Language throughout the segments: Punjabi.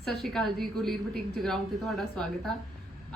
ਸਤਿ ਸ਼੍ਰੀ ਅਕਾਲ ਜੀ ਗੁਲੀਰ ਬੁਟੀਕ ਜਗਰਾਉਂ ਤੇ ਤੁਹਾਡਾ ਸਵਾਗਤ ਆ।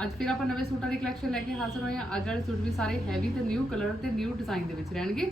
ਅੱਜ ਫਿਰ ਆਪਾਂ ਨਵੇਂ ਸੂਟਾਂ ਦੀ ਕਲੈਕਸ਼ਨ ਲੈ ਕੇ ਹਾਜ਼ਰ ਹੋਏ ਆ ਅੱਜ ਵਾਲੇ ਸੂਟ ਵੀ ਸਾਰੇ ਹੈਵੀ ਤੇ ਨਿਊ ਕਲਰ ਤੇ ਨਿਊ ਡਿਜ਼ਾਈਨ ਦੇ ਵਿੱਚ ਰਹਿਣਗੇ।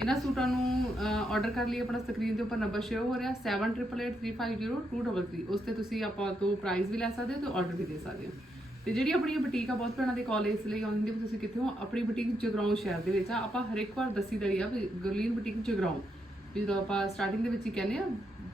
ਇਹਨਾਂ ਸੂਟਾਂ ਨੂੰ ਆਰਡਰ ਕਰ ਲਈ, ਆਪਣਾ ਸਕਰੀਨ ਦੇ ਉੱਪਰ ਨੰਬਰ ਸ਼ੋ ਹੋ ਰਿਹਾ 7883502233 ਉਸ ਤੇ ਤੁਸੀਂ ਆਪਾਂ ਤੋਂ ਪ੍ਰਾਈਸ ਵੀ ਲੈ ਸਕਦੇ ਹੋ ਤੇ ਆਰਡਰ ਵੀ ਦੇ ਸਕਦੇ ਹੋ। ਤੇ ਜਿਹੜੀ ਆਪਣੀ ਬੁਟੀਕ ਆ, ਬਹੁਤ ਭੈਣਾਂ ਦੇ ਕਾਲ ਇਸ ਲਈ ਆਉਂਦੀ ਵੀ ਤੁਸੀਂ ਕਿੱਥੇ ਹੋ, ਆਪਣੀ ਬੁਟੀਕ ਜਗਰਾਉਂ ਸ਼ਹਿਰ ਦੇ ਵਿੱਚ ਆ। ਆਪਾਂ ਹਰ ਇੱਕ ਵਾਰ ਦੱਸੀ ਦਈ ਆ ਵੀ ਗੁਰਲੀਨ ਬੁਟੀਕ ਜਗਰਾਉਂ, ਵੀ ਜਦੋਂ ਆਪਾਂ ਸਟਾਰਟਿੰਗ ਦੇ ਵਿੱਚ ਹੀ ਕਹਿੰਦੇ ਆ,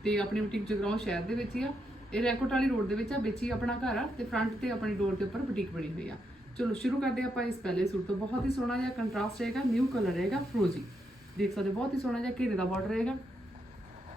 ਤੇ ਆਪਣੀ ਬੁਟੀਕ ਜਗਰਾਉਂ ਸ਼ਹਿਰ ਦੇ ਵਿੱਚ ਹੀ ਆ। ਇਹ ਰੈਕੋਟ ਵਾਲੀ ਰੋਡ ਦੇ ਵਿੱਚ ਆ ਵਿੱਚ ਹੀ ਆਪਣਾ ਘਰ ਆ ਤੇ ਫਰੰਟ ਤੇ ਆਪਣੀ ਡੋਰ ਦੇ ਉੱਪਰ ਬੁਟੀਕ ਬਣੀ ਹੋਈ ਆ। ਚਲੋ ਸ਼ੁਰੂ ਕਰਦੇ ਆਪਾਂ ਇਸ ਪਹਿਲੇ ਸੂਟ ਤੋਂ। ਬਹੁਤ ਹੀ ਸੋਹਣਾ ਜਿਹਾ ਕੰਟਰਾਸਟ ਰਹੇਗਾ ਨਿਊ ਕਲਰ ਰਹੇਗਾ ਫਰੋਜੀ ਦੇਖ ਸਕਦੇ ਹੋ, ਬਹੁਤ ਹੀ ਸੋਹਣਾ ਜਿਹਾ ਘੇਰੇ ਦਾ ਬਾਰਡਰ ਰਹੇਗਾ।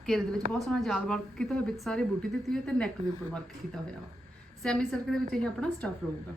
ਘੇਰੇ ਦੇ ਵਿੱਚ ਬਹੁਤ ਸੋਹਣਾ ਜਾਲ ਵਰਕ ਕੀਤਾ ਹੋਇਆ ਵਿੱਚ ਸਾਰੇ ਬੂਟੀ ਦਿੱਤੀ ਹੋਈ ਹੈ ਤੇ ਨੈਕ ਦੇ ਉੱਪਰ ਵਰਕ ਕੀਤਾ ਹੋਇਆ ਵਾ। ਸੈਮੀ ਸਿਲਕ ਦੇ ਵਿੱਚ ਇਹ ਆਪਣਾ ਸਟਫ ਰਹੂਗਾ।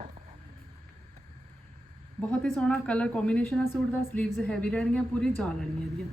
ਬਹੁਤ ਹੀ ਸੋਹਣਾ ਕਲਰ ਕੰਬੀਨੇਸ਼ਨ ਆ ਸੂਟ ਦਾ 슬ੀਵਸ ਹੈਵੀ ਰਹਿਣਗੀਆਂ ਪੂਰੀ ਜਾਲ ਲੈਣੀਆਂ ਇਹਦੀਆਂ।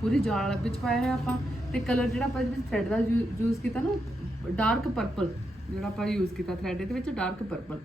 ਪੂਰੀ ਜਾਲ ਵਿੱਚ ਪਾਇਆ ਹੈ ਆਪਾਂ। ਤੇ ਕਲਰ ਜਿਹੜਾ ਆਪਾਂ ਇਹਦੇ ਵਿੱਚ ਥ੍ਰੈਡ ਦਾ ਯੂਜ਼ ਕੀਤਾ ਨਾ ਡਾਰਕ ਪਰਪਲ ਜਿਹੜਾ ਆਪਾਂ ਯੂਜ਼ ਕੀਤਾ ਥ੍ਰੈਡ ਇਹਦੇ ਵਿੱਚ ਡਾਰਕ ਪਰਪਲ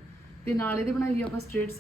ਤੇ ਨਾਲ ਇਹਦੇ ਬਣਾਈ ਆਪਾਂ straight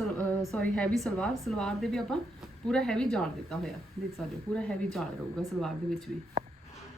sorry heavy salwar salwar ਦੇ ਵੀ ਆਪਾਂ ਪੂਰਾ ਹੈਵੀ ਜਾਲ ਦਿੱਤਾ ਹੋਇਆ, ਦੇਖ ਸਕਦੇ ਹੋ, ਪੂਰਾ ਹੈਵੀ ਜਾਲ ਰਹੂਗਾ ਸਲਵਾਰ ਦੇ ਵਿੱਚ ਵੀ।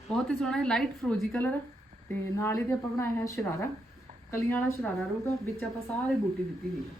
ਬਹੁਤ ਹੀ ਸੋਹਣਾ ਹੈ ਲਾਈਟ ਫਰੋਜੀ ਕਲਰ ਤੇ ਨਾਲ ਇਹਦੇ ਆਪਾਂ ਬਣਾਇਆ ਹੈ ਸ਼ਰਾਰਾ। ਕਲੀਆਂ ਵਾਲਾ ਸ਼ਰਾਰਾ ਰਹੂਗਾ, ਵਿੱਚ ਆਪਾਂ ਸਾਰੇ ਬੂਟੀ ਦਿੱਤੀ ਹੋਈ ਹੈ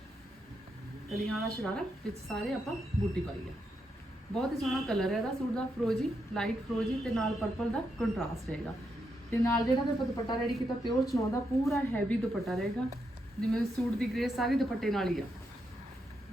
ਕਲੀਆਂ ਵਾਲਾ ਸ਼ਰਾਰਾ, ਵਿੱਚ ਸਾਰੇ ਆਪਾਂ ਬੂਟੀ ਪਾਈ ਹੈ ਬਹੁਤ ਹੀ ਸੋਹਣਾ ਕਲਰ ਹੈ ਇਹਦਾ, ਸੂਟ ਦਾ ਫਰੋਜੀ ਲਾਈਟ ਫਰੋਜੀ ਤੇ ਨਾਲ ਪਰਪਲ ਦਾ ਕੰਟਰਾਸਟ ਰਹੇਗਾ ਤੇ ਨਾਲ ਜਿਹੜਾ ਮੈਂ ਆਪਾਂ ਦੁਪੱਟਾ ਰੈਡੀ ਕੀਤਾ ਪਿਓਰ ਚਨੋਂ ਦਾ ਪੂਰਾ ਹੈਵੀ ਦੁਪੱਟਾ ਰਹੇਗਾ। ਜਿਵੇਂ ਸੂਟ ਦੀ ਗ੍ਰੇਸ ਸਾਰੀ ਦੁਪੱਟੇ ਨਾਲ ਹੀ ਆ।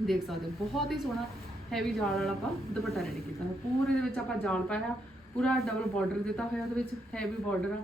ਦੇਖ ਸਕਦੇ ਹੋ, ਬਹੁਤ ਹੀ ਸੋਹਣਾ ਹੈਵੀ ਜਾਲ ਵਾਲਾ ਆਪਾਂ ਦੁਪੱਟਾ ਰੈਡੀ ਕੀਤਾ ਹੈ ਪੂਰੇ ਦੇ ਵਿੱਚ ਆਪਾਂ ਜਾਲ ਪਾਇਆ ਪੂਰਾ ਡਬਲ ਬਾਰਡਰ ਦਿੱਤਾ ਹੋਇਆ ਉਹਦੇ ਵਿੱਚ ਹੈਵੀ ਬਾਰਡਰ ਆ।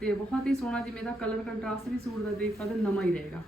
ਤੇ ਬਹੁਤ ਹੀ ਸੋਹਣਾ ਜਿਵੇਂ ਦਾ ਕਲਰ ਕੰਟਰਾਸਟ ਵੀ ਸੂਟ ਦਾ ਦੇਖ ਸਕਦੇ ਨਵਾਂ ਹੀ ਰਹੇਗਾ।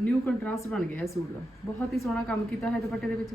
ਨਿਊ ਕੰਟਰਾਸਟ ਬਣ ਗਿਆ ਹੈ ਸੂਟ ਦਾ। ਬਹੁਤ ਹੀ ਸੋਹਣਾ ਕੰਮ ਕੀਤਾ ਹੈ ਦੁਪੱਟੇ ਦੇ ਵਿੱਚ।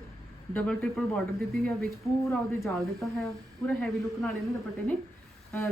ਡਬਲ ਟ੍ਰਿਪਲ ਬਾਰਡਰ ਦਿੱਤੀ ਹੈ ਵਿੱਚ ਪੂਰਾ ਉਹਦੇ ਜਾਲ ਦਿੱਤਾ ਹੈ ਪੂਰਾ ਹੈਵੀ ਲੁੱਕ ਨਾਲ ਇਹਨੇ ਦੁਪੱਟੇ ਨੇ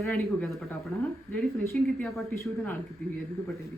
ਰੈਡੀ ਹੋ ਗਿਆ ਦੁਪੱਟਾ ਆਪਣਾ, ਹਨਾ? ਜਿਹੜੀ ਫਿਨਿਸ਼ਿੰਗ ਕੀਤੀ ਆਪਾਂ ਟਿਸ਼ੂ ਦੇ ਨਾਲ ਕੀਤੀ ਹੋਈ ਹੈ ਇਹਦੀ ਦੁਪੱਟੇ ਦੀ।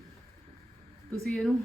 ਤੁਸੀਂ ਇਹਨੂੰ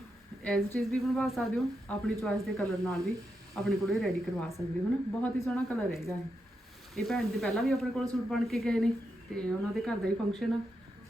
ਐਜ਼ ਇਟ ਇਜ਼ ਵੀ ਬਣਵਾ ਸਕਦੇ ਹੋ, ਆਪਣੀ ਚੁਆਇਸ ਦੇ ਕਲਰ ਨਾਲ ਵੀ ਆਪਣੇ ਕੋਲੇ ਰੈਡੀ ਕਰਵਾ ਸਕਦੇ ਹੋ, ਹਨਾ? ਬਹੁਤ ਹੀ ਸੋਹਣਾ ਕਲਰ ਹੈਗਾ ਇਹ। ਇਹ ਭੈਣ ਦੇ ਪਹਿਲਾਂ ਵੀ ਆਪਣੇ ਕੋਲ ਸੂਟ ਬਣ ਕੇ ਗਏ ਨੇ, ਤੇ ਉਹਨਾਂ ਦੇ ਘਰ ਦਾ ਹੀ ਫੰਕਸ਼ਨ ਆ।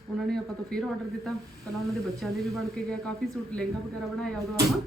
ਉਹਨਾਂ ਨੇ ਆਪਾਂ ਤੋਂ ਫਿਰ ਆਰਡਰ ਦਿੱਤਾ, ਪਹਿਲਾਂ ਉਹਨਾਂ ਦੇ ਬੱਚਿਆਂ ਦੇ ਵੀ ਬਣ ਕੇ ਗਿਆ, ਕਾਫੀ ਸੂਟ ਲਹਿੰਗਾ ਵਗੈਰਾ ਬਣਾਇਆ ਉਦੋਂ ਆਪਾਂ।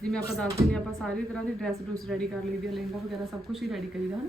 ਜਿਵੇਂ ਆਪਾਂ ਦੱਸਦੇ ਨੇ ਆਪਾਂ ਸਾਰੀ ਤਰ੍ਹਾਂ ਦੀ ਡਰੈਸ ਡਰੂਸ ਰੈਡੀ ਕਰ ਲਈਦੀ ਹੈ ਲਹਿੰਗਾ ਵਗੈਰਾ ਸਭ ਕੁਝ ਹੀ ਰੈਡੀ ਕਰੀਦਾ ਹਨ।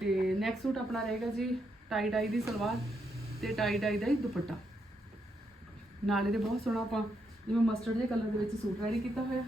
ਤੇ ਨੈਕਸਟ ਸੂਟ ਆਪਣਾ ਰਹੇਗਾ ਜੀ ਟਾਈ ਡਾਈ ਦੀ ਸਲਵਾਰ ਤੇ ਟਾਈ ਡਾਈ ਦਾ ਹੀ ਦੁਪੱਟਾ। ਨਾਲੇ ਇਹਦੇ ਬਹੁਤ ਸੋਹਣਾ ਆਪਾਂ ਜਿਵੇਂ ਮਸਟਰਡ ਦੇ ਕਲਰ ਦੇ ਵਿੱਚ ਸੂਟ ਰੈਡੀ ਕੀਤਾ ਹੋਇਆ।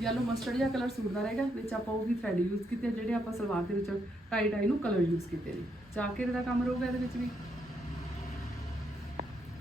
ਯੈਲੋ ਮਸਟਰਡ ਜਿਹਾ ਕਲਰ ਸੂਟ ਦਾ ਰਹੇਗਾ, ਵਿੱਚ ਆਪਾਂ ਉਹ ਵੀ ਥ੍ਰੈਡ ਯੂਜ਼ ਕੀਤੇ ਜਿਹੜੇ ਆਪਾਂ ਸਲਵਾਰ ਦੇ ਵਿੱਚ ਟਾਈ ਡਾਈ ਨੂੰ ਕਲਰ ਯੂਜ਼ ਕੀਤੇ ਨੇ। ਚਾਕੇਰੇ ਦਾ ਕੰਮ ਰਹੂਗਾ ਇਹਦੇ ਵਿੱਚ ਵੀ।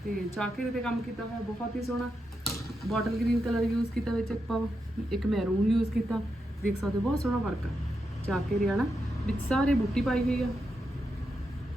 ਤੇ ਚਾਕੇਰੇ ਤੇ ਕੰਮ ਕੀਤਾ ਹੋਇਆ ਬਹੁਤ ਹੀ ਸੋਹਣਾ। ਬੋਟਲ ਗ੍ਰੀਨ ਕਲਰ ਯੂਜ਼ ਕੀਤਾ ਵਿੱਚ ਆਪਾਂ, ਇੱਕ ਮੈਰੂਨ ਯੂਜ਼ ਕੀਤਾ। ਦੇਖ ਸਕਦੇ ਹੋ, ਬਹੁਤ ਸੋਹਣਾ ਵਰਕ ਆ। ਚਾਕੇਰੇ ਵਾਲਾ ਵਿੱਚ ਸਾਰੇ ਬੁੱਟੀ ਪਾਈ ਹੋਈ ਆ।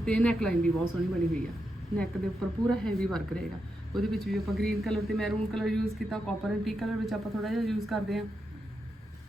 ਤੇ ਨੈਕ ਲਾਈਨ ਵੀ ਬਹੁਤ ਸੋਹਣੀ ਬਣੀ ਹੋਈ ਆ। ਨੈਕ ਦੇ ਉੱਪਰ ਪੂਰਾ ਹੈਵੀ ਵਰਕ ਰਹੇਗਾ। ਉਹਦੇ ਵਿੱਚ ਵੀ ਆਪਾਂ ਗ੍ਰੀਨ ਕਲਰ ਤੇ ਮੈਰੂਨ ਕਲਰ ਯੂਜ਼ ਕੀਤਾ ਕਾਪਰ ਐਂਡ ਟੀ ਕਲਰ ਵਿੱਚ ਆਪਾਂ ਥੋੜਾ ਜਿਹਾ ਯੂਜ਼ ਕਰਦੇ ਆ।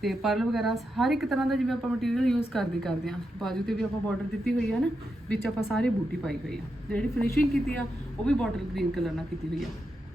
ਤੇ ਪਰਲ ਵਗੈਰਾ, ਹਰ ਇੱਕ ਤਰ੍ਹਾਂ ਦਾ ਜਿਵੇਂ ਆਪਾਂ ਮਟੀਰੀਅਲ ਯੂਜ਼ ਕਰਦੇ ਕਰਦੇ ਆ ਬਾਜੂ ਤੇ ਵੀ ਆਪਾਂ ਬਾਰਡਰ ਦਿੱਤੀ ਹੋਈ ਆ ਨਾ, ਵਿੱਚ ਆਪਾਂ ਸਾਰੇ ਬੂਟੀ ਪਾਈ ਹੋਈ ਆ। ਜਿਹੜੀ ਫਿਨਿਸ਼ਿੰਗ ਕੀਤੀ ਆ, ਉਹ ਵੀ ਬਾਟਲ ਗ੍ਰੀਨ ਕਲਰ ਨਾਲ ਕੀਤੀ ਹੋਈ ਆ।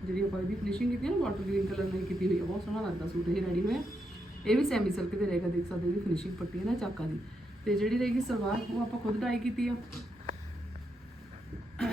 ਜਿਹੜੀ ਆਪਾਂ ਇਹਦੀ ਫਿਨਿਸ਼ਿੰਗ ਕੀਤੀ ਆ ਨਾ ਬਾਟਲ ਗ੍ਰੀਨ ਕਲਰ ਨਾਲ ਕੀਤੀ ਹੋਈ ਆ। ਬਹੁਤ ਸੋਹਣਾ ਲੱਗਦਾ ਸੂਟ, ਇਹ ਰੈਡੀ ਹੋਇਆ। ਇਹ ਵੀ ਸੈਮੀ ਸਿਲਕ ਦੇ ਰਹੇਗਾ, ਦੇਖ ਸਕਦੇ ਇਹਦੀ ਫਿਨਿਸ਼ਿੰਗ ਪੱਟੀ ਹੈ ਨਾ, ਚਾਕਾਂ ਦੀ। ਤੇ ਜਿਹੜੀ ਰਹੇਗੀ ਸਲਵਾਰ, ਉਹ ਆਪਾਂ ਖੁਦ ਡਾਈ ਕੀਤੀ ਆ।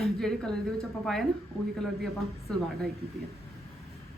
ਜਿਹੜੇ ਕਲਰ ਦੇ ਵਿੱਚ ਆਪਾਂ ਪਾਇਆ ਨਾ, ਉਹੀ ਕਲਰ ਦੀ ਆਪਾਂ ਸਲਵਾਰ ਡਾਈ ਕੀਤੀ ਆ।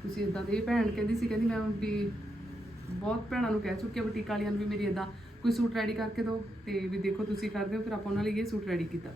ਤੁਸੀਂ ਇਦਾਂ ਦੇ ਭੈਣ ਕਹਿੰਦੀ ਸੀ, ਕਹਿੰਦੀ ਮੈਂ ਵੀ ਬਹੁਤ ਭੈਣਾਂ ਨੂੰ ਕਹਿ ਚੁੱਕੀ ਆ ਬੁਟੀਕ ਵਾਲਿਆਂ ਨੂੰ ਵੀ ਮੇਰੀ ਇਦਾਂ ਕੋਈ ਸੂਟ ਰੈਡੀ ਕਰਕੇ ਦਿਓ ਤੇ ਵੀ ਦੇਖੋ ਤੁਸੀਂ ਕਰਦੇ ਹੋ ਫਿਰ ਆਪਾਂ ਉਹਨਾਂ ਲਈ ਇਹ ਸੂਟ ਰੈਡੀ ਕੀਤਾ।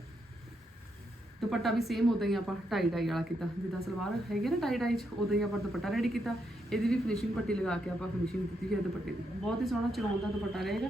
ਦੁਪੱਟਾ ਵੀ ਸੇਮ ਉਦਾਂ ਹੀ ਆਪਾਂ ਟਾਈ ਡਾਈ ਵਾਲਾ ਕੀਤਾ, ਜਿੱਦਾਂ ਸਲਵਾਰ ਹੈਗੀ ਨਾ ਟਾਈ ਡਾਈ ਚ ਉਦਾਂ ਹੀ ਆਪਾਂ ਦੁਪੱਟਾ ਰੈਡੀ ਕੀਤਾ। ਇਹਦੀ ਵੀ ਫਿਨਿਸ਼ਿੰਗ ਪੱਟੀ ਲਗਾ ਕੇ ਆਪਾਂ ਫਿਨਿਸ਼ਿੰਗ ਦਿੱਤੀ ਹੋਈ ਹੈ ਦੁਪੱਟੇ ਦੀ। ਬਹੁਤ ਹੀ ਸੋਹਣਾ ਚਲਾਉਣ ਦਾ ਦੁਪੱਟਾ ਰਹੇਗਾ।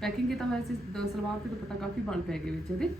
ਪੈਕਿੰਗ ਕੀਤਾ ਹੋਇਆ ਸੀ, ਦ- ਸਲਵਾਰ ਤੇ ਦੁਪੱਟਾ ਕਾਫੀ ਬਣ ਪੈ ਗਏ ਵਿੱਚ ਇਹਦੇ।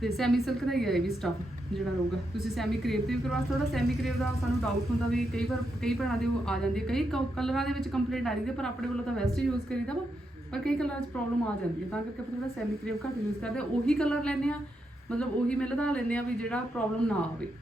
ਤੇ ਸੈਮੀ ਸਿਲਕ ਦਾ ਹੀ ਹੈ ਇਹ ਵੀ ਸਟਫ ਜਿਹੜਾ ਰਹੂਗਾ। ਤੁਸੀਂ ਸੈਮੀ ਕਰੇਪ ਤੇ ਵੀ ਕਰਵਾ ਸਕਦੇ ਹੋ ਸੈਮੀ ਕਰੇਪ ਦਾ ਸਾਨੂੰ ਡਾਊਟ ਹੁੰਦਾ ਵੀ ਕਈ ਵਾਰ ਕਈ ਭੈਣਾਂ ਦੇ ਉਹ ਆ ਜਾਂਦੀ ਹੈ ਕਈ ਕ- ਕਲਰਾਂ ਦੇ ਵਿੱਚ ਕੰਪਲੇਂਟ ਆ ਰਹੀ ਹੈ ਪਰ ਆਪਣੇ ਵੱਲੋਂ ਤਾਂ ਵੈਸਟ ਯੂਜ਼ ਕਰੀਦਾ ਵਾ। ਪਰ ਕਈ ਕਲਰਾਂ 'ਚ ਪ੍ਰੋਬਲਮ ਆ ਜਾਂਦੀ ਹੈ ਤਾਂ ਕਰਕੇ ਆਪਾਂ ਥੋੜਾ ਸੈਮੀ ਕਰੇਪ ਘੱਟ ਯੂਜ਼ ਕਰਦੇ ਉਹੀ ਕਲਰ ਲੈਂਦੇ ਆ, ਮਤਲਬ ਉਹੀ ਮੈਂ ਦਾ ਲੈਂਦੇ ਆ ਵੀ ਜਿਹੜਾ ਪ੍ਰੋਬਲਮ ਨਾ ਆਵੇ।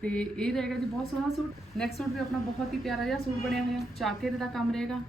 ਤੇ ਇਹ ਰਹੇਗਾ ਜੀ ਬਹੁਤ ਸੋਹਣਾ ਸੂਟ। ਨੈਕਸਟ ਸੂਟ ਵੀ ਆਪਣਾ ਬਹੁਤ ਹੀ ਪਿਆਰਾ ਜਿਹਾ ਸੂਟ ਬਣਿਆ ਹੋਇਆ। ਚਾਕੇ ਦਾ ਕੰਮ ਰਹੇਗਾ।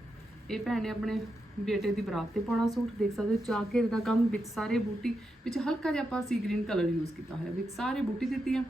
ਇਹ ਭੈਣ ਨੇ ਆਪਣੇ ਬੇਟੇ ਦੀ ਬਰਾਤ ਤੇ ਪਾਉਣਾ ਸੂਟ, ਦੇਖ ਸਕਦੇ ਹੋ ਚਾਕੇ ਦਾ ਕੰਮ ਵਿੱਚ ਸਾਰੇ ਬੂਟੀ ਵਿੱਚ ਹਲਕਾ ਜਿਹਾ ਆਪਾਂ ਸੀ ਗ੍ਰੀਨ ਕਲਰ ਯੂਜ਼ ਕੀਤਾ ਹੋਇਆ, ਵਿੱਚ ਸਾਰੇ ਬੂਟੀ ਦਿੱਤੀ ਆ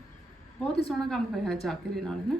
ਬਹੁਤ ਹੀ ਸੋਹਣਾ ਕੰਮ ਹੋਇਆ ਹੈ ਚਾਕੇ ਦੇ ਨਾਲ, ਹੈ ਨਾ?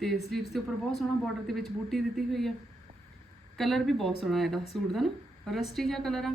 ਤੇ ਸਲੀਵਸ ਦੇ ਉੱਪਰ ਬਹੁਤ ਸੋਹਣਾ ਬਾਰਡਰ ਦੇ ਵਿੱਚ ਬੂਟੀ ਦਿੱਤੀ ਹੋਈ ਆ ਕਲਰ ਵੀ ਬਹੁਤ ਸੋਹਣਾ ਹੈ ਇਹਦਾ ਸੂਟ ਦਾ ਨਾ ਰਸਟੀ ਜਿਹਾ ਕਲਰ ਆ।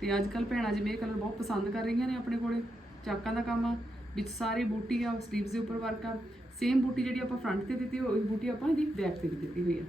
ਤੇ ਅੱਜ ਕੱਲ ਭੈਣਾਂ ਜਿਵੇਂ ਇਹ ਕਲਰ ਬਹੁਤ ਪਸੰਦ ਕਰ ਰਹੀਆਂ ਨੇ ਆਪਣੇ ਕੋਲੇ, ਚਾਕਾਂ ਦਾ ਕੰਮ ਆ, ਵਿੱਚ ਸਾਰੀ ਬੂਟੀ ਆ ਸਲੀਵਸ ਦੇ ਉੱਪਰ ਵਰਕ ਆ। ਸੇਮ ਬੂਟੀ ਜਿਹੜੀ ਆਪਾਂ ਫਰੰਟ ਤੇ ਦਿੱਤੀ ਹੋਈ ਬੂਟੀ ਆਪਾਂ ਇਹਦੀ ਬੈਕ ਤੇ ਵੀ ਦਿੱਤੀ ਹੋਈ ਆ।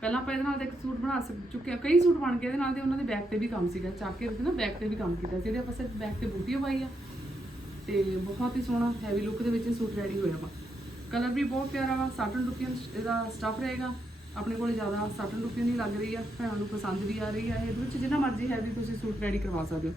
ਪਹਿਲਾਂ ਆਪਾਂ ਇਹਦੇ ਨਾਲ ਦਾ ਇੱਕ ਸੂਟ ਬਣਾ ਸਕ ਚੁੱਕੇ ਕਈ ਸੂਟ ਬਣ ਕੇ ਇਹਦੇ ਨਾਲ ਦੇ ਉਹਨਾਂ ਦੇ ਬੈਕ ਤੇ ਵੀ ਕੰਮ ਸੀਗਾ, ਚੱਕ ਕੇ ਨਾ ਬੈਕ ਤੇ ਵੀ ਕੰਮ ਕੀਤਾ ਸੀ ਇਹਦੇ ਆਪਾਂ ਸਿਰਫ ਬੈਕ ਤੇ ਬੂਟੀ ਪਾਈ ਆ ਤੇ ਬਹੁਤ ਹੀ ਸੋਹਣਾ ਹੈਵੀ ਲੁੱਕ ਦੇ ਵਿੱਚ ਸੂਟ ਰੈਡੀ ਹੋਇਆ ਵਾ। ਕਲਰ ਵੀ ਬਹੁਤ ਪਿਆਰਾ ਵਾ ਸਾਟਨ ਲੁੱਕੀਆਂ ਇਹਦਾ ਸਟਫ ਰਹੇਗਾ। ਆਪਣੇ ਕੋਲ ਜ਼ਿਆਦਾ ਸਾਟਨ ਲੁੱਕੀ ਨਹੀਂ ਲੱਗ ਰਹੀ ਆ, ਭੈਣਾਂ ਨੂੰ ਪਸੰਦ ਵੀ ਆ ਰਹੀ ਆ, ਇਹਦੇ ਵਿੱਚ ਜਿੰਨਾ ਮਰਜ਼ੀ ਹੈਵੀ ਤੁਸੀਂ ਸੂਟ ਰੈਡੀ ਕਰਵਾ ਸਕਦੇ ਹੋ।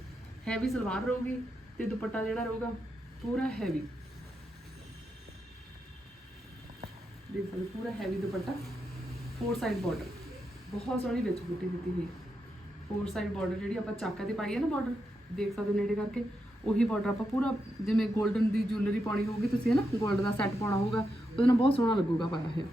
ਹੈਵੀ ਸਲਵਾਰ ਰਹੂਗੀ ਤੇ ਦੁਪੱਟਾ ਜਿਹੜਾ ਰਹੂਗਾ, ਪੂਰਾ ਹੈਵੀ ਦੇਖ ਸਕਦੇ ਪੂਰਾ heavy dupatta. Four side border. ਬਹੁਤ ਸੋਹਣੀ ਵਿੱਚ ਬੂਟੀ ਦਿੱਤੀ ਹੋਈ ਫੋਰ ਸਾਈਡ ਬਾਰਡਰ ਜਿਹੜੀ ਆਪਾਂ ਚਾਕਾ ਤੇ ਪਾਈ ਹੈ ਨਾ ਬਾਰਡਰ, ਦੇਖ ਸਕਦੇ ਹੋ ਨੇੜੇ ਕਰਕੇ, ਉਹੀ ਬਾਰਡਰ ਆਪਾਂ ਪੂਰਾ ਜਿਵੇਂ 골ਡਨ ਦੀ ਜੁਐਲਰੀ ਪਾਉਣੀ ਹੋਊਗੀ ਤੁਸੀਂ, ਹੈ ਨਾ? 골ਡ ਦਾ ਸੈੱਟ ਪਾਉਣਾ ਹੋਊਗਾ, ਉਹਦੇ ਨਾਲ ਬਹੁਤ ਸੋਹਣਾ ਲੱਗੂਗਾ ਪਾਇਆ ਹੋਇਆ।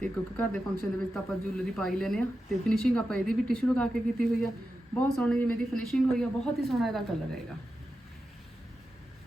ਤੇ ਕਿਉਂਕਿ ਘਰ ਦੇ ਫੰਕਸ਼ਨ ਦੇ ਵਿੱਚ ਤਾਂ ਆਪਾਂ ਜੁਐਲਰੀ ਪਾਈ ਲੈਨੇ ਆ ਤੇ ਫਿਨਿਸ਼ਿੰਗ ਆਪਾਂ ਇਹਦੀ ਵੀ ਟਿਸ਼ੂ ਲਗਾ ਕੇ ਕੀਤੀ ਹੋਈ ਆ। ਬਹੁਤ ਸੋਹਣੀ ਜਿਵੇਂ ਦੀ ਫਿਨਿਸ਼ਿੰਗ ਹੋਈ ਆ, ਬਹੁਤ ਹੀ ਸੋਹਣਾ ਇਹਦਾ ਕਲਰ ਰਹੇਗਾ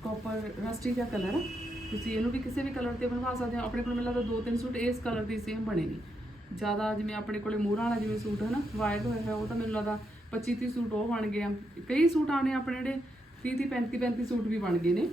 ਕਾਪਰ ਰਸਟੀ ਦਾ ਕਲਰ ਆ। ਤੁਸੀਂ ਇਹਨੂੰ ਵੀ ਕਿਸੇ ਵੀ ਕਲਰ ਤੇ ਬਣਵਾ ਸਕਦੇ ਹੋ। ਆਪਣੇ ਕੋਲ ਮੈਨੂੰ ਲੱਗਦਾ ਦੋ ਤਿੰਨ ਸੂਟ ਇਸ ਕਲਰ ਦੀ ਸੇਮ ਬਣੇ ਨੇ। ਜ਼ਿਆਦਾ ਜਿਵੇਂ ਆਪਣੇ ਕੋਲੇ ਮੋਹਰਾਂ ਵਾਲਾ ਜਿਵੇਂ ਸੂਟ ਹੈ ਨਾ ਵਾਈਡ ਹੋਇਆ ਹੈ ਉਹ ਤਾਂ ਮੈਨੂੰ ਲੱਗਦਾ 25 30 ਸੂਟ ਉਹ ਬਣ ਗਏ ਆ। ਕਈ ਸੂਟ ਆਣੇ ਆਪਣੇ ਜਿਹੜੇ 30 30 35 35 ਸੂਟ ਵੀ ਬਣ ਗਏ ਨੇ।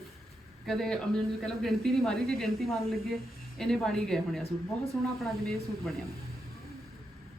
ਕਦੇ ਮੈਨੂੰ ਕਹ ਲਓ ਗਿਣਤੀ ਨਹੀਂ ਮਾਰੀ, ਜੇ ਗਿਣਤੀ ਮਾਰਨ ਲੱਗੇ, ਇਹਨੇ ਬਣ ਹੀ ਗਏ ਹੋਣੇ ਆ ਸੂਟ। ਬਹੁਤ ਸੋਹਣਾ ਆਪਣਾ ਜਿਵੇਂ ਇਹ ਸੂਟ ਬਣਿਆ।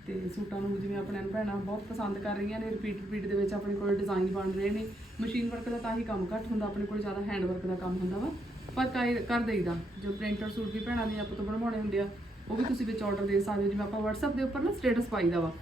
ਤੇ ਸੂਟਾਂ ਨੂੰ ਜਿਵੇਂ ਆਪਣੇ ਨੂੰ ਭੈਣਾਂ ਬਹੁਤ ਪਸੰਦ ਕਰ ਰਹੀਆਂ ਨੇ ਰਿਪੀਟ ਰਿਪੀਟ ਦੇ ਵਿੱਚ ਆਪਣੇ ਕੋਲ ਡਿਜ਼ਾਈਨ ਬਣ ਰਹੇ ਨੇ। ਮਸ਼ੀਨ ਵਰਕ ਦਾ ਤਾਂ ਹੀ ਕੰਮ ਘੱਟ ਹੁੰਦਾ, ਆਪਣੇ ਕੋਲ ਜ਼ਿਆਦਾ ਹੈਂਡ ਵਰਕ ਦਾ ਕੰਮ ਹੁੰਦਾ ਵਾ। ਪਰ ਕਾਇ- ਕਰ ਦੇਈਦਾ। ਜੋ ਪ੍ਰਿੰਟਰ ਸੂਟ ਵੀ ਭੈਣਾਂ ਨੇ ਆਪਾਂ ਤੋਂ ਬਣਵਾਉਣੇ ਹੁੰਦੇ ਆ, ਉਹ ਵੀ ਤੁਸੀਂ ਵਿੱਚ ਆਰਡਰ ਦੇ ਸਕਦੇ ਹੋ। ਜਿਵੇਂ ਆਪਾਂ WhatsApp ਦੇ ਉੱਪਰ ਨਾ ਸਟੇਟਸ ਪਾਈਦਾ ਵਾ।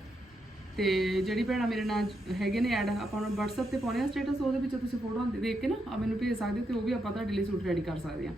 ਤੇ ਜਿਹੜੀ ਭੈਣਾਂ ਮੇਰੇ ਨਾਲ ਹੈਗੇ ਨੇ ਐਡ ਆਪਾਂ ਨੂੰ WhatsApp ਤੇ ਪਾਉਣੇ ਆ ਸਟੇਟਸ ਉਹਦੇ ਵਿੱਚ ਤੁਸੀਂ ਫੋਟੋ ਦੇਖ ਕੇ ਨਾ ਆ ਮੈਨੂੰ ਭੇਜ ਸਕਦੇ ਹੋ ਤੇ ਉਹ ਵੀ ਆਪਾਂ ਤੁਹਾਡੇ ਲਈ ਸੂਟ ਰੈਡੀ ਕਰ ਸਕਦੇ ਆ।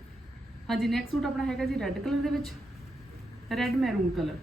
ਹਾਂਜੀ ਨੈਕਸਟ ਸੂਟ ਆਪਣਾ ਹੈਗਾ ਜੀ ਰੈੱਡ ਕਲਰ ਦੇ ਵਿੱਚ। ਰੈੱਡ ਮੈਰੂਨ ਕਲਰ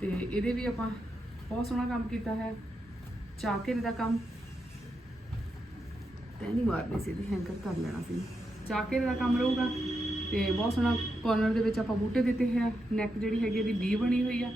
ਤੇ ਇਹਦੇ ਵੀ ਆਪਾਂ ਬਹੁਤ ਸੋਹਣਾ ਕੰਮ ਕੀਤਾ ਹੈ। ਚਾਕਰ ਦਾ ਕੰਮ। ਤੇ ਨਹੀਂ ਮਾਰਨੀ ਸੀ ਤੇ ਹੈਂਗਰ ਕਰ ਲੈਣਾ ਸੀ। ਚਾਕਰ ਦਾ ਕੰਮ ਰਹੂਗਾ। ਤੇ ਬਹੁਤ ਸੋਹਣਾ ਕਾਰਨਰ ਦੇ ਵਿੱਚ ਆਪਾਂ ਬੂਟੇ ਦਿੱਤੇ ਹੈ ਨੈਕ ਜਿਹੜੀ ਹੈਗੀ ਇਹਦੀ ਵੀ ਬਣੀ ਹੋਈ ਆ।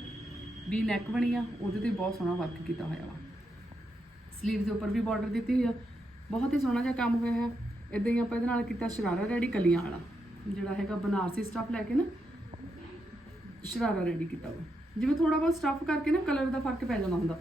ਵੀ ਨੈਕ ਬਣੀ ਆ। ਉਹਦੇ ਤੇ ਬਹੁਤ ਸੋਹਣਾ ਵਰਕ ਕੀਤਾ ਹੋਇਆ ਵਾ। ਸਲੀਵ ਦੇ ਉੱਪਰ ਵੀ ਬਾਰਡਰ ਦਿੱਤੀ ਹੋਈ ਆ। ਬਹੁਤ ਹੀ ਸੋਹਣਾ ਜਿਹਾ ਕੰਮ ਹੋਇਆ ਹੈ ਇਦਾਂ ਹੀ ਆਪਾਂ ਇਹਦੇ ਨਾਲ ਕੀਤਾ ਸ਼ਰਾਰਾ ਰੈਡੀ ਕਲੀਆਂ ਵਾਲਾ। ਜਿਹੜਾ ਹੈਗਾ ਬਨਾਰਸੀ ਸਟਫ ਲੈ ਕੇ ਨਾ, ਸ਼ਰਾਰਾ ਰੈਡੀ ਕੀਤਾ ਹੋਇਆ ਜਿਵੇਂ ਥੋੜਾ ਬਹੁਤ ਸਟਫ ਕਰਕੇ ਨਾ ਕਲਰ ਦਾ ਫ਼ਰਕ ਪੈ ਜਾਂਦਾ ਹੁੰਦਾ।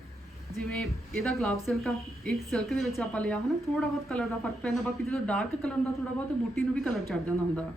ਜਿਵੇਂ ਇਹਦਾ ਗੁਲਾਬ ਸਿਲਕ ਆ, ਇੱਕ ਸਿਲਕ ਦੇ ਵਿੱਚ ਆਪਾਂ ਲਿਆ ਹਨਾ ਥੋੜਾ ਬਹੁਤ ਕਲਰ ਦਾ ਫ਼ਰਕ ਪੈਂਦਾ, ਬਾਕੀ ਜਦੋਂ ਡਾਰਕ ਕਲਰ ਦਾ ਥੋੜਾ ਬਹੁਤ, ਬੂਟੀ ਨੂੰ ਵੀ ਕਲਰ ਚੜ ਜਾਂਦਾ ਹੁੰਦਾ। ਵਾ।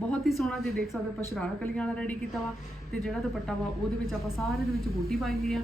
ਬਹੁਤ ਹੀ ਸੋਹਣਾ ਜੇ ਦੇਖ ਸਕਦੇ ਹੋ, ਆਪਾਂ ਸ਼ਰਾਰਾ ਕਲੀਆਂ ਵਾਲਾ ਰੈਡੀ ਕੀਤਾ ਵਾ, ਤੇ ਜਿਹੜਾ ਦੁਪੱਟਾ ਵਾ, ਉਹਦੇ ਵਿੱਚ ਆਪਾਂ ਸਾਰੇ ਦੇ ਵਿੱਚ ਬੂਟੀ ਪਾਈ ਹੋਈ ਆ।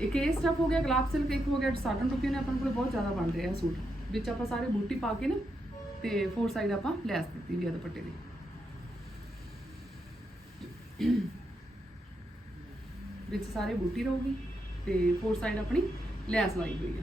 ਇੱਕ ਇਹ ਸਟਫ ਹੋ ਗਿਆ, ਗੁਲਾਬ ਸਿਲਕ ਇੱਕ ਹੋ ਗਿਆ, ਸਾਟਨ ਰੁਪਏ ਨੇ ਆਪਾਂ ਕੋਲ ਬਹੁਤ ਜ਼ਿਆਦਾ ਬਣ ਰਿਹਾ ਸੂਟ। ਵਿੱਚ ਆਪਾਂ ਸਾਰੇ ਬੂਟੀ ਪਾ ਕੇ ਨਾ, ਤੇ ਫੋਰ ਸਾਈਡ ਆਪਾਂ ਲੈਸ ਦਿੱਤੀ ਵੀ ਆ ਦੁਪੱਟੇ ਦੀ। ਵਿੱਚ ਸਾਰੇ ਬੂਟੀ ਰਹੂਗੀ। ਤੇ ਫੋਰ ਸਾਈਡ ਆਪਣੀ ਲੈਸ ਲਾਈ ਹੋਈ ਆ।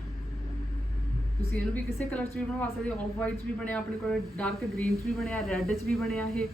ਤੁਸੀਂ ਇਹਨੂੰ ਵੀ ਕਿਸੇ ਕਲਰ 'ਚ ਵੀ ਬਣਵਾ ਸਕਦੇ ਹੋ ਆਫ ਵਾਈਟ 'ਚ ਵੀ ਬਣਿਆ, ਆਪਣੇ ਕੋਲ ਡਾਰਕ ਗ੍ਰੀਨ 'ਚ ਵੀ ਬਣਿਆ ਰੈੱਡ 'ਚ ਵੀ ਬਣਿਆ ਇਹ।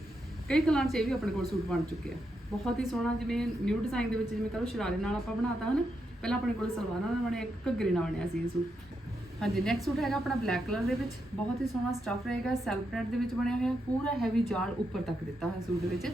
ਕਈ ਕਲਰਾਂ 'ਚ ਇਹ ਵੀ ਆਪਣੇ ਕੋਲ ਸੂਟ ਬਣ ਚੁੱਕੇ ਆ। ਬਹੁਤ ਹੀ ਸੋਹਣਾ ਜਿਵੇਂ ਨਿਊ ਡਿਜ਼ਾਈਨ ਦੇ ਵਿੱਚ ਜਿਵੇਂ ਕਰੋ ਸ਼ਰਾਰੇ ਨਾਲ ਆਪਾਂ ਬਣਾਤਾ ਹਨਾ, ਪਹਿਲਾਂ ਆਪਣੇ ਕੋਲ ਸਲਵਾਰਾਂ ਨਾਲ ਬਣਿਆ, ਇੱਕ ਘੱਗਰੇ ਨਾਲ ਬਣਿਆ ਸੀ ਇਹ ਸੂਟ ਹਾਂਜੀ ਨੈਕਸਟ ਸੂਟ ਹੈਗਾ ਆਪਣਾ ਬਲੈਕ ਕਲਰ ਦੇ ਵਿੱਚ। ਬਹੁਤ ਹੀ ਸੋਹਣਾ ਸਟਫ ਰਹੇਗਾ ਸੈਲਫ ਪ੍ਰਿੰਟ ਦੇ ਵਿੱਚ ਬਣਿਆ ਹੋਇਆ, ਪੂਰਾ ਹੈਵੀ ਜਾਲ ਉੱਪਰ ਤੱਕ ਦਿੱਤਾ ਹੋਇਆ ਸੂਟ ਦੇ ਵਿੱਚ।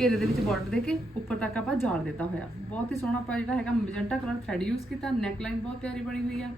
ਘੇਰੇ ਦੇ ਵਿੱਚ ਬਾਰਡਰ ਦੇ ਕੇ ਉੱਪਰ ਤੱਕ ਆਪਾਂ ਜਾਲ ਦਿੱਤਾ ਹੋਇਆ। ਬਹੁਤ ਹੀ ਸੋਹਣਾ ਆਪਾਂ ਜਿਹੜਾ ਹੈਗਾ ਮੈਜੈਂਟਾ ਕਲਰ ਥ੍ਰੈਡ ਯੂਜ਼ ਕੀਤਾ ਨੈਕ ਲਾਈਨ ਬਹੁਤ ਪਿਆਰੀ ਬਣੀ ਹੋਈ ਆ।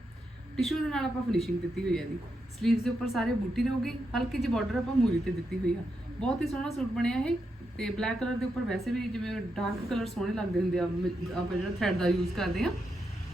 ਟਿਸ਼ੂ ਦੇ ਨਾਲ ਆਪਾਂ ਫਿਨਿਸ਼ਿੰਗ ਦਿੱਤੀ ਹੋਈ ਹੈ ਇਹਦੀ। ਸਲੀਵਸ ਦੇ ਉੱਪਰ ਸਾਰੇ ਬੂਟੀ ਰਹੂਗੀ, ਹਲਕੀ ਜਿਹੀ ਬਾਰਡਰ ਆਪਾਂ ਮੂਰੀ ਤੇ ਦਿੱਤੀ ਹੋਈ ਆ। ਬਹੁਤ ਹੀ ਸੋਹਣਾ ਸੂਟ ਬਣਿਆ ਇਹ। ਤੇ ਬਲੈਕ ਕਲਰ ਦੇ ਉੱਪਰ ਵੈਸੇ ਵੀ ਜਿਵੇਂ ਡਾਰਕ ਕਲਰ ਸੋਹਣੇ ਲੱਗਦੇ ਹੁੰਦੇ ਆ ਆਪਾਂ ਜਿਹੜਾ ਥ੍ਰੈਡ ਦਾ ਯੂਜ਼ ਕਰਦੇ ਆ।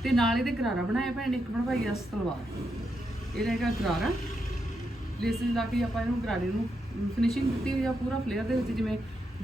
ਤੇ ਨਾਲ ਇਹਦੇ ਗਰਾਰਾ ਬਣਾਇਆ ਭੈਣ ਨੇ ਇੱਕ ਬਣਵਾਈ ਆ ਸਲਵਾਰ। ਇਹਦਾ ਹੈਗਾ ਗਰਾਰਾ ਲੇਸਿਸ ਲਾ ਕੇ ਆਪਾਂ ਇਹਨੂੰ ਗਰਾਰੇ ਨੂੰ ਫਿਨਿਸ਼ਿੰਗ ਦਿੱਤੀ ਹੋਈ ਆ ਪੂਰਾ ਫਲੇਅਰ ਦੇ ਵਿੱਚ, ਜਿਵੇਂ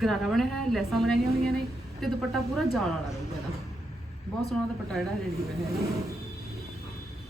ਗਰਾਰਾ ਬਣਿਆ ਹੈ ਲੈਸਾਂ ਲਗਾਈਆਂ ਹੋਈਆਂ ਨੇ, ਤੇ ਦੁਪੱਟਾ ਪੂਰਾ ਜਾਲ ਵਾਲਾ ਰਹੂਗਾ ਇਹਦਾ। ਬਹੁਤ ਸੋਹਣਾ ਦੁਪੱਟਾ ਜਿਹੜਾ ਰੈਡੀ ਹੋਇਆ ਹੈ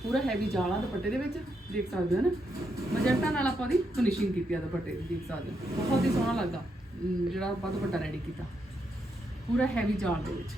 ਪੂਰਾ ਹੈਵੀ ਜਾਲਾ ਦੁਪੱਟੇ ਦੇ ਵਿੱਚ, ਦੇਖ ਸਕਦੇ ਹੋ ਨਾ। ਮਜੈਂਟਾ ਨਾਲ ਆਪਾਂ ਦੀ ਫਿਨਿਸ਼ਿੰਗ ਕੀਤੀ ਆ ਦੁਪੱਟੇ ਦੀ, ਦੇਖ ਸਕਦੇ ਹੋ। ਬਹੁਤ ਹੀ ਸੋਹਣਾ ਲੱਗਦਾ ਜਿਹੜਾ ਆਪਾਂ ਦੁਪੱਟਾ ਰੈਡੀ ਕੀਤਾ। ਪੂਰਾ ਹੈਵੀ ਜਾਲ ਦੇ ਵਿੱਚ।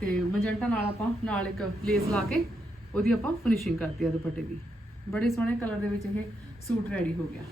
ਤੇ ਮਜੈਂਟਾ ਨਾਲ ਆਪਾਂ, ਨਾਲ ਇੱਕ ਲੇਸ ਲਾ ਕੇ ਉਹਦੀ ਆਪਾਂ ਫਿਨਿਸ਼ਿੰਗ ਕਰਤੀ ਆ ਦੁਪੱਟੇ ਦੀ। ਬੜੇ ਸੋਹਣੇ ਕਲਰ ਦੇ ਵਿੱਚ ਇਹ ਸੂਟ ਰੈਡੀ ਹੋ ਗਿਆ।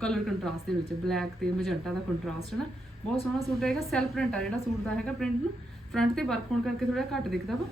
ਕਲਰ ਕੰਟਰਾਸਟ ਦੇ ਵਿੱਚ ਬਲੈਕ ਤੇ ਮਜੈਂਟਾ ਦਾ ਕੰਟਰਾਸਟ ਹੈ ਨਾ ਬਹੁਤ ਸੋਹਣਾ ਸੂਟ ਰਹੇਗਾ ਸੈਲਫ ਪ੍ਰਿੰਟ ਆ ਜਿਹੜਾ ਸੂਟ ਦਾ ਹੈਗਾ ਪ੍ਰਿੰਟ ਨੂੰ। ਫਰੰਟ ਤੇ ਵਰਕ ਹੋਣ ਕਰਕੇ ਥੋੜਾ ਘੱਟ ਦਿਖਦਾ ਵਾ,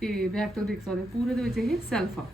ਤੇ ਬੈਕ ਤੋਂ ਦੇਖ ਸਕਦੇ ਹੋ, ਪੂਰੇ ਦੇ ਵਿੱਚ ਇਹ ਸੈਲਫ ਆ।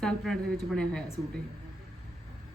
ਸੈਲਫ ਪ੍ਰਿੰਟ ਦੇ ਵਿੱਚ ਬਣਿਆ ਹੋਇਆ ਸੂਟ ਇਹ।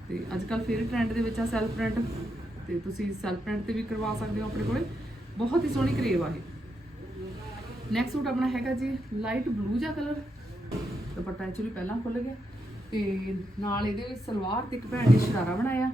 ਤੇ ਅੱਜ ਕੱਲ ਫਿਰ ਟ੍ਰੈਂਡ ਦੇ ਵਿੱਚ ਆ ਸੈਲਫ ਪ੍ਰਿੰਟ ਤੇ ਤੁਸੀਂ ਸੈਲਫ ਪ੍ਰਿੰਟ ਤੇ ਵੀ ਕਰਵਾ ਸਕਦੇ ਹੋ ਆਪਣੇ ਕੋਲੇ। ਬਹੁਤ ਹੀ ਸੋਹਣੀ ਕਰੇਵ ਆ ਇਹ। ਨੈਕਸਟ ਸੂਟ ਆਪਣਾ ਹੈਗਾ ਜੀ ਲਾਈਟ ਬਲੂ ਜਿਹਾ ਕਲਰ ਦੁਪੱਟਾ ਐਕਚੁਅਲੀ ਪਹਿਲਾਂ ਖੁੱਲ ਗਿਆ। ਤੇ ਨਾਲ ਇਹਦੇ ਵਿੱਚ ਸਲਵਾਰ ਤੇ ਇੱਕ ਭੈਣ ਨੇ ਸ਼ਰਾਰਾ ਬਣਾਇਆ।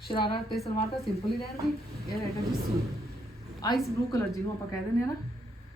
ਸ਼ਰਾਰਾ ਤੇ ਸਲਵਾਰ ਤਾਂ ਸਿੰਪਲ ਹੀ ਰਹਿਣਗੇ। ਇਹ ਰਹੇਗਾ ਜੀ ਸੂਟ ਆਈਸ ਬਲੂ ਕਲਰ ਜਿਹਨੂੰ ਆਪਾਂ ਕਹਿ ਦਿੰਦੇ ਆ ਨਾ।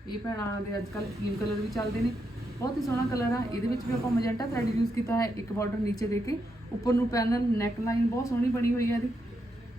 ਇਹ ਭੈਣਾਂ ਦੇ ਅੱਜ ਕੱਲ ਕਰੀਮ ਕਲਰ ਵੀ ਚੱਲਦੇ ਨੇ। ਬਹੁਤ ਹੀ ਸੋਹਣਾ ਕਲਰ ਆ। ਇਹਦੇ ਵਿੱਚ ਵੀ ਆਪਾਂ ਮਜੈਂਟਾ ਥ੍ਰੈਡ ਯੂਜ਼ ਕੀਤਾ ਹੈ। ਇੱਕ ਬਾਰਡਰ ਨੀਚੇ ਦੇ ਕੇ। ਉੱਪਰ ਨੂੰ ਪੈਨਲ ਨੈਕ ਲਾਈਨ ਬਹੁਤ ਸੋਹਣੀ ਬਣੀ ਹੋਈ ਹੈ ਇਹਦੀ।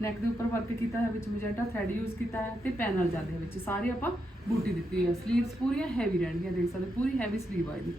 ਨੈਕ ਦੇ ਉੱਪਰ ਵਰਕ ਕੀਤਾ ਹੈ ਵਿੱਚ ਮਜੈਂਟਾ ਥ੍ਰੈਡ ਯੂਜ਼ ਕੀਤਾ ਹੈ ਤੇ ਪੈਨਲ ਜਾਂਦੇ ਆ ਵਿੱਚ। ਸਾਰੇ ਆਪਾਂ ਬੂਟੀ ਦਿੱਤੀ ਹੋਈ ਆ। ਸਲੀਵਸ ਪੂਰੀਆਂ ਹੈਵੀ ਰਹਿਣਗੀਆਂ, ਦੇਖ ਸਕਦੇ ਪੂਰੀ ਹੈਵੀ ਸਲੀਵ ਆ ਇਹਦੀ।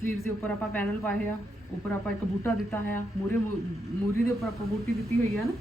ਸਲੀਵਸ ਦੇ ਉੱਪਰ ਆਪਾਂ ਪੈਨਲ ਪਾਏ ਆ, ਉੱਪਰ ਆਪਾਂ ਇੱਕ ਬੂਟਾ ਦਿੱਤਾ ਹੈ ਮੂਰੇ ਮੂਰੀ ਦੇ ਉੱਪਰ ਆਪਾਂ ਬੂਟੀ ਦਿੱਤੀ ਹੋਈ ਆ ਨਾ।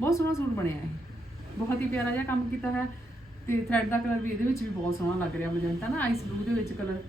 ਬਹੁਤ ਸੋਹਣਾ ਸੂਟ ਬਣਿਆ ਹੈ ਬਹੁਤ ਹੀ ਪਿਆਰਾ ਜਿਹਾ ਕੰਮ ਕੀਤਾ ਹੈ ਤੇ ਥ੍ਰੈਡ ਦਾ ਕਲਰ ਵੀ ਇਹਦੇ ਵਿੱਚ ਵੀ ਬਹੁਤ ਸੋਹਣਾ ਲੱਗ ਰਿਹਾ ਮਜੈਂਟਾ ਨਾ ਆਈਸ ਬਲੂ ਦੇ ਵਿੱਚ ਕਲਰ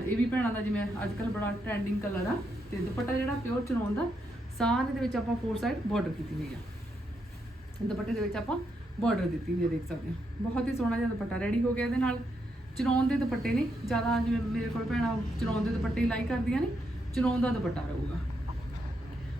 ਇਹ ਵੀ ਭੈਣਾਂ ਦਾ ਜਿਵੇਂ ਅੱਜ ਕੱਲ ਬੜਾ ਟ੍ਰੈਂਡਿੰਗ ਕਲਰ ਆ। ਤੇ ਦੁਪੱਟਾ ਜਿਹੜਾ ਪਿਓਰ ਚਨੌਨ ਦਾ ਸਾਰੇ ਦੇ ਵਿੱਚ ਆਪਾਂ ਫੋਰ ਸਾਈਡ ਬਾਰਡਰ ਕੀਤੀ ਹੋਈ ਆ। ਦੁਪੱਟੇ ਦੇ ਵਿੱਚ ਆਪਾਂ ਬਾਰਡਰ ਦਿੱਤੀ ਹੋਈ ਹੈ, ਦੇਖ ਸਕਦੇ ਹੋ। ਬਹੁਤ ਹੀ ਸੋਹਣਾ ਜਿਹਾ ਦੁਪੱਟਾ ਰੈਡੀ ਹੋ ਗਿਆ ਇਹਦੇ ਨਾਲ। ਚਨੌਨ ਦੇ ਦੁਪੱਟੇ ਨੇ, ਜ਼ਿਆਦਾ ਜਿਵੇਂ ਮੇਰੇ ਕੋਲ ਭੈਣਾਂ ਚਨੌਨ ਦੇ ਦੁਪੱਟੇ ਹੀ ਲਾਈਕ ਕਰਦੀਆਂ ਨੇ ਚਨੌਨ ਦਾ ਦੁਪੱਟਾ ਰਹੂਗਾ।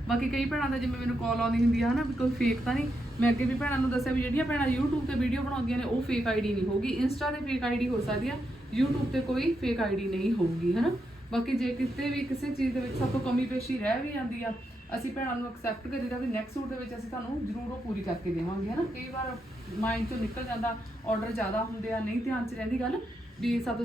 ਬਾਕੀ ਕਈ ਭੈਣਾਂ ਦਾ ਜਿਵੇਂ ਮੈਨੂੰ ਕਾਲ ਆਉਂਦੀ ਹੁੰਦੀ ਆ ਹਨਾ, ਵੀ ਕੋਈ ਫੇਕ ਤਾਂ ਨਹੀਂ। ਮੈਂ ਅੱਗੇ ਵੀ ਭੈਣਾਂ ਨੂੰ ਦੱਸਿਆ ਵੀ ਜਿਹੜੀਆਂ ਭੈਣਾਂ YouTube ਤੇ ਵੀਡੀਓ ਬਣਾਉਂਦੀਆਂ ਨੇ, ਉਹ ਫੇਕ ਆਈਡੀ ਨਹੀਂ ਹੋਊਗੀ। ਇੰਸਟਾ ਤੇ ਫੇਕ ਆਈਡੀ ਹੋ ਸਕਦੀ ਆ, YouTube ਤੇ ਕੋਈ ਫੇਕ ਆਈਡੀ ਨਹੀਂ ਹੋਊਗੀ, ਹਨਾ। ਬਾਕੀ ਜੇ ਕਿਤੇ ਵੀ ਕਿਸੇ ਚੀਜ਼ ਦੇ ਵਿੱਚ ਸਭ ਤੋਂ ਕਮੀ ਪੇਸ਼ੀ ਰਹਿ ਵੀ ਜਾਂਦੀ ਆ ਅਸੀਂ ਭੈਣਾਂ ਨੂੰ ਐਕਸੈਪਟ ਕਰੀਦਾ ਵੀ ਨੈਕਸਟ ਸੂਟ ਦੇ ਵਿੱਚ ਅਸੀਂ ਤੁਹਾਨੂੰ ਜ਼ਰੂਰ ਉਹ ਪੂਰੀ ਕਰਕੇ ਦੇਵਾਂਗੇ, ਹਨਾ? ਕਈ ਵਾਰ ਮਾਈਂਡ ਤੋਂ ਨਿਕਲ ਜਾਂਦਾ ਆਰਡਰ ਜ਼ਿਆਦਾ ਹੁੰਦੇ ਆ, ਨਹੀਂ ਧਿਆਨ 'ਚ ਰਹਿੰਦੀ ਗੱਲ, ਵੀ ਸਾਤੋਂ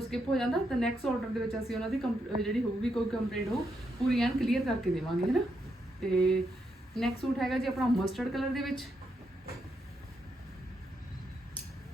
ਸਕਿਪ ਹੋ ਜਾਂਦਾ, ਤਾਂ ਨੈਕਸਟ ਆਰਡਰ ਦੇ ਵਿੱਚ ਅਸੀਂ ਉਹਨਾਂ ਦੀ ਕੰਪ- ਜਿਹੜੀ ਹੋਊਗੀ, ਕੋਈ ਕੰਪਲੀਟ ਹੋ ਪੂਰੀ ਐਨ ਕਲੀਅਰ ਕਰਕੇ ਦੇਵਾਂਗੇ, ਹਨਾ? ਤੇ ਨੈਕਸਟ ਸੂਟ ਹੈਗਾ ਜੀ ਆਪਣਾ ਮਸਟਰਡ ਕਲਰ ਦੇ ਵਿੱਚ।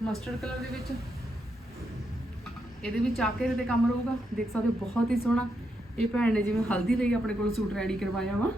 ਮਸਟਰਡ ਕਲਰ ਦੇ ਵਿੱਚ। ਇਹਦੇ ਵਿੱਚ ਆਕੇਰੇ ਦੇ ਕੰਮ ਰਹੂਗਾ, ਦੇਖ ਸਕਦੇ ਹੋ, ਬਹੁਤ ਹੀ ਸੋਹਣਾ। ਇਹ ਭੈਣ ਨੇ ਜਿਵੇਂ ਹਲਦੀ ਲਈ ਆਪਣੇ ਕੋਲ ਸੂਟ ਰੈਡੀ ਕਰਵਾਇਆ ਵਾ।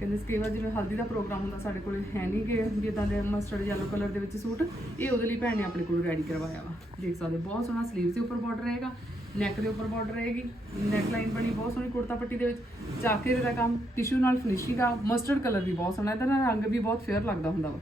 ਕਹਿੰਦੇ ਸੀ ਕਈ ਵਾਰ ਜਿਵੇਂ ਹਲਦੀ ਦਾ ਪ੍ਰੋਗਰਾਮ ਹੁੰਦਾ ਸਾਡੇ ਕੋਲ ਹੈ ਨਹੀਂ ਕਿ ਵੀ ਇਦਾਂ ਦੇ ਮਸਟਰਡ ਯੈਲੋ ਕਲਰ ਦੇ ਵਿੱਚ ਸੂਟ ਇਹ ਉਹਦੇ ਲਈ ਭੈਣ ਨੇ ਆਪਣੇ ਕੋਲ ਰੈਡੀ ਕਰਵਾਇਆ ਵਾ। ਦੇਖ ਸਕਦੇ ਹੋ, ਬਹੁਤ ਸੋਹਣਾ ਸਲੀਵਸ ਦੇ ਉੱਪਰ ਬਾਰਡਰ ਰਹੇਗਾ ਨੈਕ ਦੇ ਉੱਪਰ ਬਾਰਡਰ ਰਹੇਗੀ ਨੈਕ ਲਾਈਨ ਬਣੀ ਬਹੁਤ ਸੋਹਣੀ ਕੁੜਤਾ ਪੱਟੀ ਦੇ ਵਿੱਚ ਚਾਕੇਰੇ ਦਾ ਕੰਮ ਟਿਸ਼ੂ ਨਾਲ ਫਿਨਿਸ਼ਿੰਗ ਆ ਮਸਟਰਡ ਕਲਰ ਵੀ ਬਹੁਤ ਸੋਹਣਾ ਇਹਦਾ ਨਾ ਰੰਗ ਵੀ ਬਹੁਤ ਫੇਅਰ ਲੱਗਦਾ ਹੁੰਦਾ ਵਾ।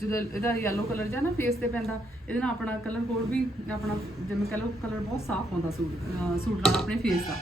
ਜਦੋਂ ਇਹਦਾ ਯੈਲੋ ਕਲਰ ਜਾਂ ਨਾ ਫੇਸ ਤੇ ਪੈਂਦਾ ਇਹਦੇ ਨਾਲ ਆਪਣਾ ਕਲਰ ਹੋਰ ਵੀ ਆਪਣਾ ਜਿਵੇਂ ਕਹ ਲਓ ਕਲਰ ਬਹੁਤ ਸਾਫ਼ ਹੁੰਦਾ ਸੂਟ ਸੂਟ ਨਾਲ ਆਪਣੇ ਫੇਸ ਦਾ।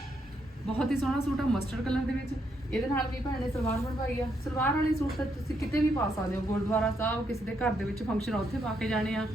ਬਹੁਤ ਹੀ ਸੋਹਣਾ ਸੂਟ ਆ ਮਸਟਰਡ ਕਲਰ ਦੇ ਵਿੱਚ ਇਹਦੇ ਨਾਲ ਵੀ ਭੈਣ ਨੇ ਸਲਵਾਰ ਬਣਵਾਈ ਆ? ਸਲਵਾਰ ਵਾਲੇ ਸੂਟ ਤਾਂ ਤੁਸੀਂ ਕਿਤੇ ਵੀ ਪਾ ਸਕਦੇ ਹੋ। ਗੁਰਦੁਆਰਾ ਸਾਹਿਬ, ਕਿਸੇ ਦੇ ਘਰ ਦੇ ਵਿੱਚ ਫੰਕਸ਼ਨ ਆ, ਉੱਥੇ ਪਾ ਕੇ ਜਾਣੇ ਆ,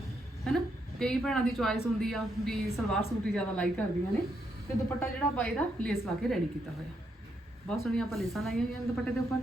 ਹੈਨਾ? ਕਈ ਭੈਣਾਂ ਦੀ ਚੁਆਇਸ ਹੁੰਦੀ ਆ ਵੀ ਸਲਵਾਰ ਸੂਟ ਹੀ ਜ਼ਿਆਦਾ ਲਾਈਕ ਕਰਦੀਆਂ ਨੇ ਤੇ ਦੁਪੱਟਾ ਜਿਹੜਾ ਆਪਾਂ ਇਹਦਾ ਲੇਸ ਲਾ ਕੇ ਰੈਡੀ ਕੀਤਾ ਹੋਇਆ। ਬਹੁਤ ਸੋਹਣੀਆਂ ਆਪਾਂ ਲੇਸਾਂ ਲਾਈਆਂ ਹੋਈਆਂ ਦੁਪੱਟੇ ਦੇ ਉੱਪਰ।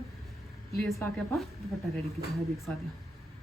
ਲੇਸ ਲਾ ਕੇ ਆਪਾਂ ਦੁਪੱਟਾ ਰੈਡੀ ਕੀਤਾ ਹੋਇਆ, ਦੇਖ ਸਕਦੇ ਹੋ।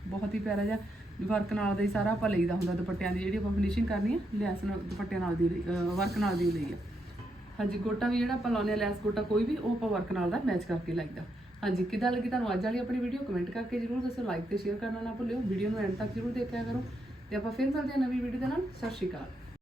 ਬਹੁਤ ਹੀ ਪਿਆਰਾ ਜਿਹਾ ਵਰਕ ਨਾਲ ਦਾ ਹੀ ਸਾਰਾ ਆਪਾਂ ਲਈਦਾ ਹੁੰਦਾ ਦੁਪੱਟਿਆਂ ਦੀ, ਜਿਹੜੀ ਆਪਾਂ ਫਿਨਿਸ਼ਿੰਗ ਕਰਨੀ ਆ, ਲੈਸ ਨਾਲ, ਦੁਪੱਟਿਆਂ ਨਾਲ ਦੀ ਵਰਕ ਨਾਲ ਦੀ ਲਈ ਆ। ਹਾਂਜੀ, ਗੋਟਾ ਵੀ ਜਿਹੜਾ ਆਪਾਂ ਲਾਉਂਦੇ ਆ ਲੈਸ ਗੋਟਾ ਕੋਈ ਵੀ, ਉਹ ਆਪਾਂ ਵਰਕ ਨਾਲ ਦਾ ਮੈਚ ਕਰਕੇ ਲਾਈਦਾ। ਹਾਂਜੀ, ਕਿੱਦਾਂ ਲੱਗੀ ਤੁਹਾਨੂੰ ਅੱਜ ਵਾਲੀ ਆਪਣੀ ਵੀਡੀਓ ਕਮੈਂਟ ਕਰਕੇ ਜਰੂਰ ਦੱਸੋ ਲਾਈਕ ਤੇ ਸ਼ੇਅਰ ਕਰਨਾ ਨਾ ਭੁੱਲਿਓ। ਵੀਡੀਓ ਨੂੰ ਐਂਡ ਤੱਕ ਜਰੂਰ ਦੇਖਿਆ ਕਰੋ। ਤੇ ਆਪਾਂ ਫਿਰ ਮਿਲਦੇ ਹਾਂ ਨਵੀਂ ਵੀਡੀਓ ਦੇ ਨਾਲ। ਸਤਿ ਸ਼੍ਰੀ ਅਕਾਲ।